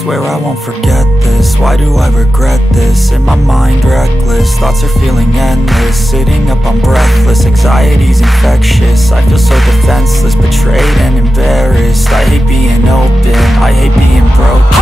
Swear I won't forget this, why do I regret this? In my mind reckless, thoughts are feeling endless. Sitting up, I'm breathless, anxiety's infectious. I feel so defenseless, betrayed and embarrassed. I hate being open, I hate being broken.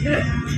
Yeah.